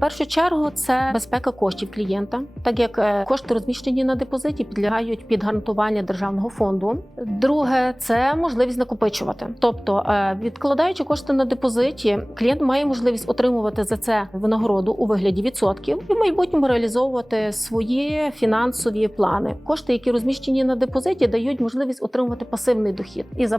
Першу чергу це безпека коштів клієнта, так як е, кошти розміщені на депозиті підлягають під гарантування державного фонду. Друге це можливість накопичувати. Тобто, е, відкладаючи кошти на депозиті, клієнт має можливість отримувати за це винагороду у вигляді відсотків і в майбутньому реалізовувати свої фінансові плани. Кошти, які розміщені на депозиті, дають можливість отримувати пасивний дохід. І за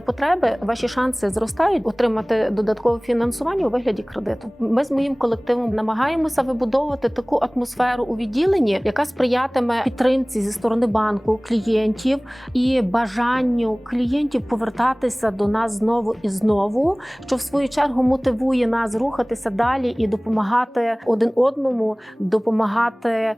потреби ваші шанси зростають отримати додаткове фінансування у вигляді кредиту. Ми з моїм колективом намагаємося вибудовувати таку атмосферу у відділенні, яка сприятиме підтримці зі сторони банку клієнтів і бажанню клієнтів повертатися до нас знову і знову, що в свою чергу мотивує нас рухатися далі і допомагати один одному, допомагати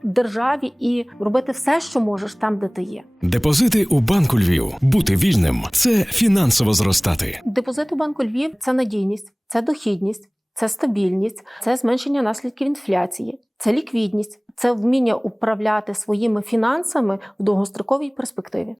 державі і робити все, що можеш там, де ти є. Депозити у банку Львів. Бути вільним це фінансово зростати. Депозит у банку Львів це надійність, це дохідність, це стабільність, це зменшення наслідків інфляції, це ліквідність, це вміння управляти своїми фінансами в довгостроковій перспективі.